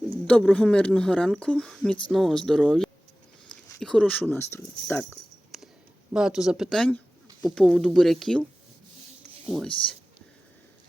Доброго мирного ранку, міцного здоров'я і хорошого настрою. Так, багато запитань по поводу буряків. Ось.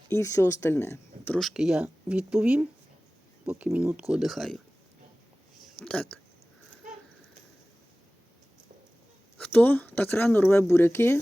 І все остальне. Трошки я відповім, поки минутку одихаю. Так. Хто так рано рве буряки,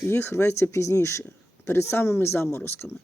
їх рветься пізніше, перед самими заморозками.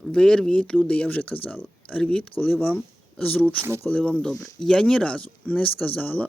Ви рвіть, люди, я вже казала. Рвіть, коли вам зручно, коли вам добре. Я ні разу не сказала,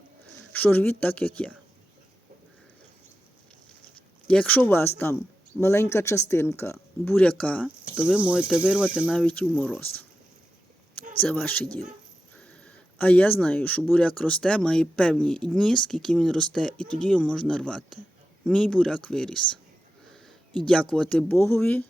що рвіть так, як я. Якщо у вас там маленька частинка буряка, то ви можете вирвати навіть у мороз. Це ваше діло. А я знаю, що буряк росте, має певні дні, скільки він росте, і тоді його можна рвати. Мій буряк виріс. І дякувати Богові,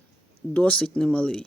досить немалий.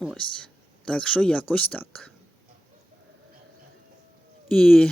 Ось. Так що якось так. І,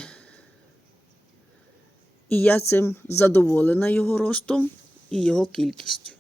і я цим задоволена його ростом і його кількістю.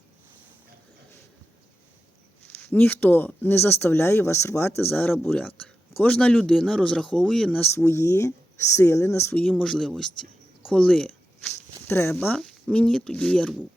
Ніхто не заставляє вас рвати зараз буряк. Кожна людина розраховує на свої сили, на свої можливості. Коли треба мені, тоді я рву.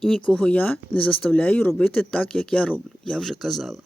І нікого я не заставляю робити так, як я роблю. Я вже казала.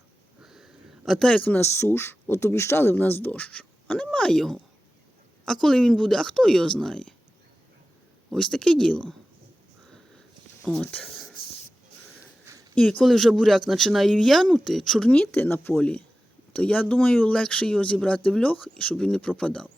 А так як в нас суш, от обіщали в нас дощ, а немає його. А коли він буде, а хто його знає? Ось таке діло. От. І коли вже буряк починає в'янути, чорніти на полі, то я думаю, легше його зібрати в льох, і щоб він не пропадав.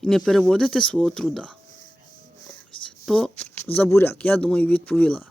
І не переводити свого труда. То за буряк, я думаю, відповіла.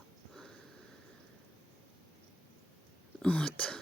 От.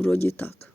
Вроді так.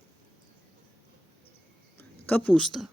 Капуста.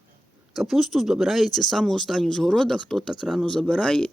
Капусту збирається саме останню з города. Хто так рано забирає?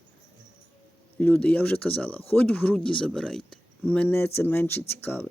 Люди, я вже казала, хоч в грудні забирайте. Мене це менше цікаве.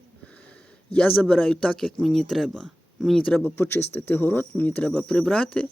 Я забираю так, як мені треба. Мені треба почистити город, мені треба прибрати,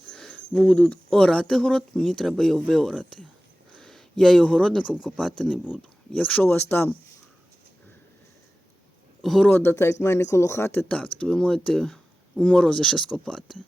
бо будуть орати город, мені треба його виорати. Я його городником копати не буду. Якщо у вас там города, так як в мене коло хати, так, то ви можете у морози ще скопати.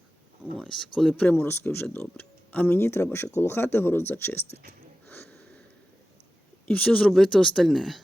Ось, коли приморозки вже добрі. А мені треба ще коло хати город зачистити. І все зробити остальне.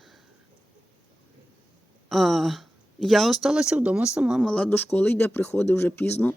А я осталася вдома сама, мала до школи йде, приходить вже пізно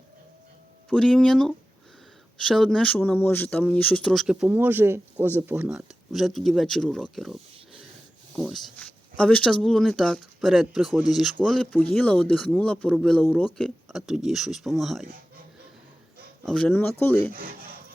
порівняно. Ще одне, що вона може, там мені щось трошки поможе, кози погнати. Вже тоді вечір уроки робить. Ось. А весь час було не так. Вперед приходить зі школи, поїла, одихнула, поробила уроки, а тоді щось допомагає. А вже нема коли.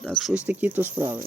Так, щось такі то справи.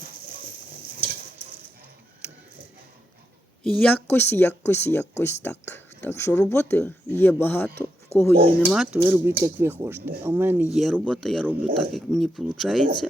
Якось, якось, якось так. Так що роботи є багато. В кого її нема, то ви робіть, як ви хочете. А в мене є робота, я роблю так, як мені виходить.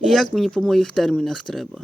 І як мені по моїх термінах треба.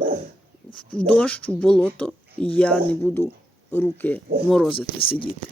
В дощ, в болото я не буду руки морозити, сидіти.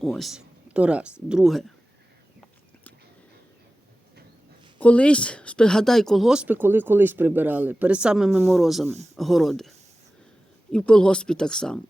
Ось, то раз. Друге. Колись, гадай колгоспи, коли колись прибирали, перед самими морозами городи. І в колгоспі так само.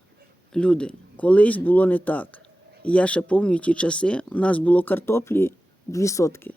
Люди, колись було не так. Я ще пам'ятаю ті часи, у нас було картоплі дві сотки.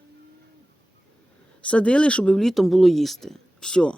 Садили, щоб літом було їсти. Все.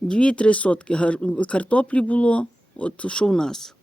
Дві-три сотки картоплі було, от що в нас.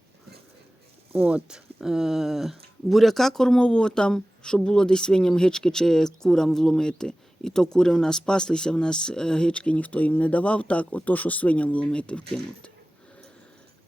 От, е, буряка кормового там, щоб було десь свиням гички чи курам вломити. І то кури в нас паслися, в нас е, гички ніхто їм не давав, так, ото, що свиням вломити, вкинути.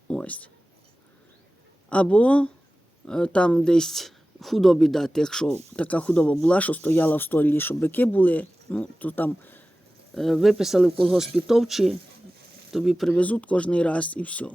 Ось. Або е, там десь худобі дати, якщо така худоба була, що стояла в столі, щоб бики були, ну, то там е, виписали в колгоспі товчі, тобі привезуть кожний раз і все.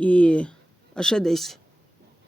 І, а ще десь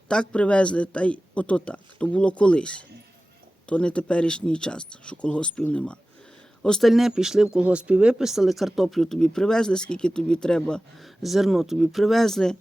так привезли, та й ото так. То було колись. То не теперішній час, що колгоспів нема. Остальне пішли в колгоспі, виписали, картоплю тобі привезли, скільки тобі треба, зерно тобі привезли.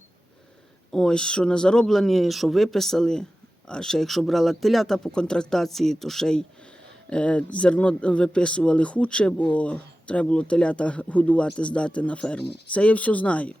Ось, що на зароблені, що виписали. А ще якщо брала телята по контрактації, то ще й е, зерно виписували худше, бо треба було телята годувати, здати на ферму. Це я все знаю.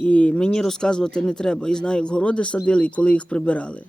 І мені розказувати не треба. І знаю, як городи садили і коли їх прибирали.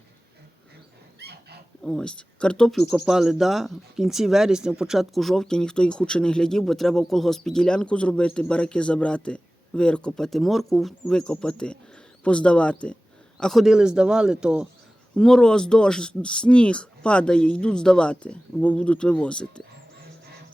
Ось. Картоплю копали, да. В кінці вересня, в початку жовтня ніхто їх уче не глядів, бо треба в колгоспі ділянку зробити, бараки забрати, викопати, морку викопати, поздавати. А ходили, здавали, то мороз, дощ, сніг падає, йдуть здавати, бо будуть вивозити.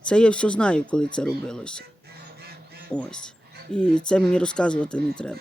Це я все знаю, коли це робилося. Ось. І це мені розказувати не треба.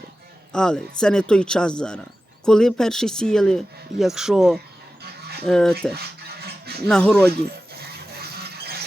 Але це не той час зараз. Коли перші сіяли, якщо е, те, на городі.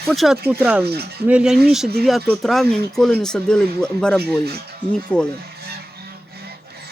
Початку травня. Ми раніше 9 травня ніколи не садили бараболі. Ніколи.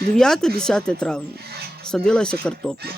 9-10 травня садилася картопля.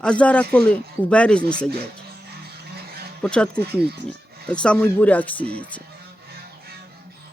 А зараз коли? У березні садять. Початку квітня. Так само і буряк сіється.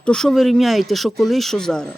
То що ви рівняєте, що колись, що зараз?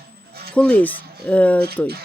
Колись е, той.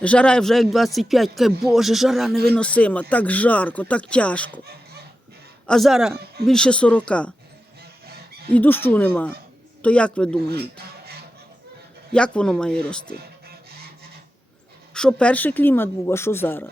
Жара вже як 25, каже, Боже, жара невиносима, так жарко, так тяжко. А зараз більше 40. І дощу нема. То як ви думаєте? Як воно має рости? Що перший клімат був, а що зараз?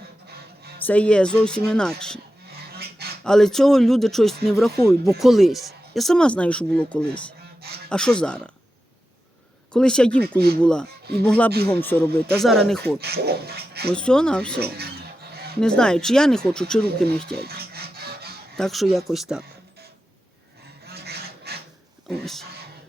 Це є зовсім інакше. Але цього люди щось не враховують, бо колись. Я сама знаю, що було колись. А що зараз? Колись я дівкою була і могла бігом все робити, а зараз не хочу. Ось все на все. Не знаю, чи я не хочу, чи руки не хочуть. Так що якось так. Ось.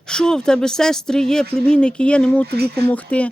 Що в тебе сестри є, племінники є, не можу тобі допомогти.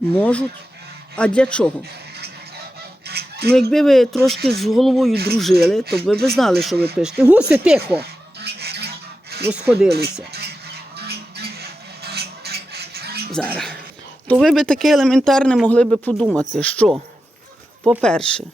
Можуть. А для чого? Ну, якби ви трошки з головою дружили, то ви б знали, що ви пишете. Гуси тихо! Розходилися. Зараз. То ви би таке елементарне могли би подумати, що, по-перше,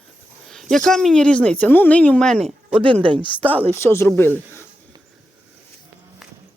яка мені різниця? Ну, нині в мене один день стали, все зробили.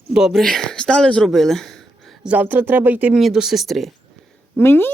Добре, стали, зробили. Завтра треба йти мені до сестри. Мені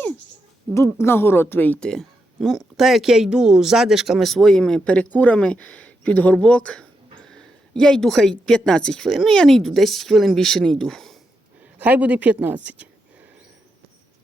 на город вийти. Ну, так як я йду задишками своїми перекурами під горбок, я йду хай 15 хвилин. Ну, я не йду, 10 хвилин більше не йду. Хай буде 15.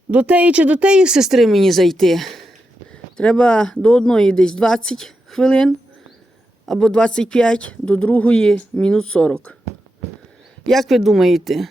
До теї чи до теї сестри мені зайти. Треба до одної десь 20 хвилин або 25, до другої мінут 40. Як ви думаєте,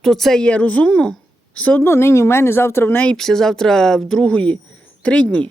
то це є розумно? Все одно нині в мене, завтра в неї, післязавтра в другої. Три дні.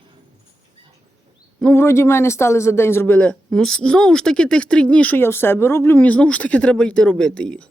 Ну, вроді в мене стали за день зробили. Ну, знову ж таки, тих три дні, що я в себе роблю, мені знову ж таки треба йти робити їх.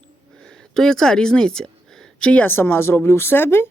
То яка різниця? Чи я сама зроблю в себе,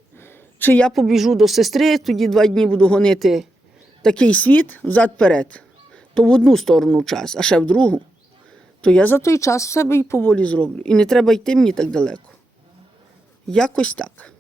чи я побіжу до сестри, тоді два дні буду гонити такий світ взад-перед. То в одну сторону час, а ще в другу. То я за той час в себе і поволі зроблю. І не треба йти мені так далеко. Якось так.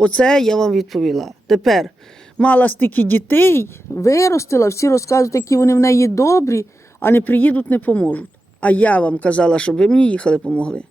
Оце я вам відповіла. Тепер мала стільки дітей, виростила, всі розказують, які вони в неї добрі, а не приїдуть, не поможуть. А я вам казала, щоб ви мені їхали, помогли.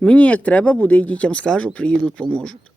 Мені як треба буде, і дітям скажу, приїдуть, поможуть.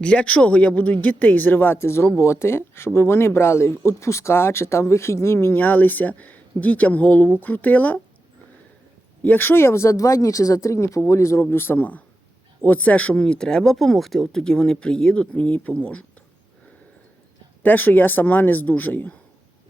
Для чого я буду дітей зривати з роботи, щоб вони брали відпуска чи там вихідні мінялися, дітям голову крутила. Якщо я за два дні чи за три дні поволі зроблю сама. Оце, що мені треба допомогти, от тоді вони приїдуть, мені і поможуть. Те, що я сама не здужаю,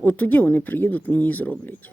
от тоді вони приїдуть, мені і зроблять.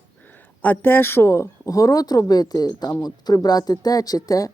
А те, що город робити, там от прибрати те чи те,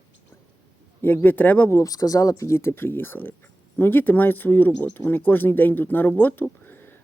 якби треба було б сказала, підійти, приїхали б. Ну, діти мають свою роботу. Вони кожен день йдуть на роботу,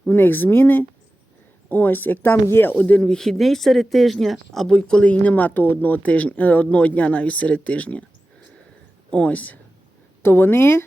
в них зміни. Ось, як там є один вихідний серед тижня, або коли і нема того одного тижня, е, одного дня навіть серед тижня. Ось. То вони.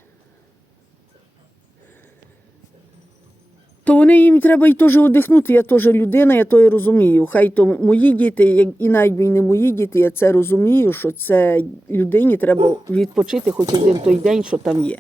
То вони їм треба і теж одихнути. Я теж людина, я то і розумію. Хай то мої діти, і навіть і не мої діти, я це розумію, що це людині треба відпочити хоч один той день, що там є.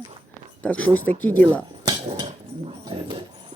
Так що ось такі діла.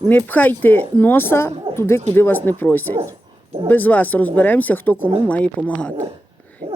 Не пхайте носа туди, куди вас не просять. Без вас розберемося, хто кому має допомагати.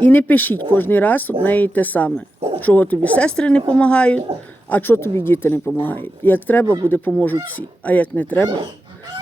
І не пишіть кожен раз одне і те саме. Чого тобі сестри не допомагають, а чого тобі діти не допомагають. Як треба, буде, поможуть всі. А як не треба,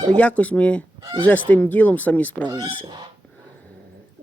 то якось ми вже з тим ділом самі справимося.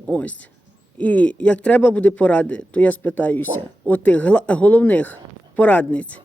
Ось. І як треба буде поради, то я спитаюся отих гла- головних порадниць,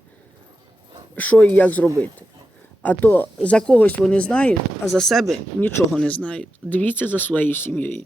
що і як зробити. А то за когось вони знають, а за себе нічого не знають. Дивіться за своєю сім'єю.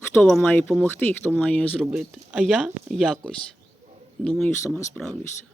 Хто вам має допомогти і хто має зробити. А я якось, думаю, сама справлюся.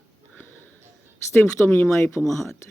З тим, хто мені має допомагати.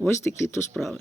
Ось такі то справи.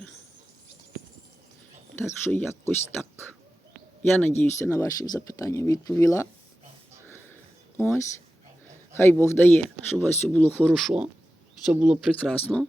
Так що якось так. Я надіюся на ваші запитання. Відповіла. Ось. Хай Бог дає, щоб у вас все було хорошо, все було прекрасно.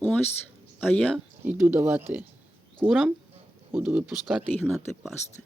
Ось. А я йду давати курам, буду випускати і гнати пасти.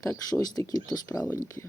Так що ось такі то справоньки.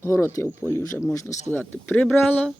Город я в полі вже, можна сказати, прибрала.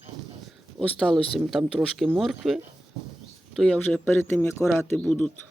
Осталося там трошки моркви, то я вже перед тим, як орати будуть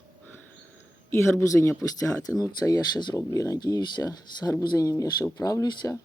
і гарбузиня постягати. Ну, це я ще зроблю, я надіюся. З гарбузиням я ще вправлюся.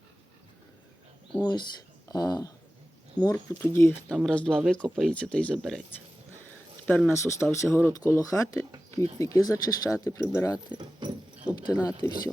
Ось. А моркву тоді там раз-два викопається та й забереться. Тепер у нас остався город коло хати, квітники зачищати, прибирати, обтинати все.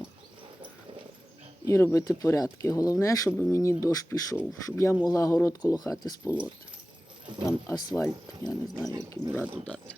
І робити порядки. Головне, щоб мені дощ пішов, щоб я могла город коло хати сполоти. Там асфальт, я не знаю, як йому раду дати.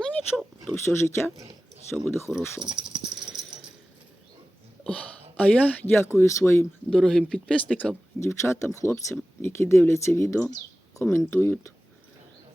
Ну нічого, то все життя, все буде хорошо. А я дякую своїм дорогим підписникам, дівчатам, хлопцям, які дивляться відео, коментують.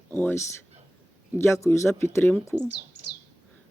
Ось. Дякую за підтримку,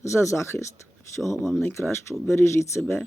за захист. Всього вам найкращого. Бережіть себе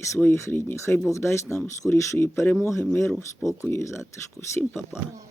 і своїх рідних. Хай Бог дасть нам скорішої перемоги, миру, спокою і затишку. Всім па-па.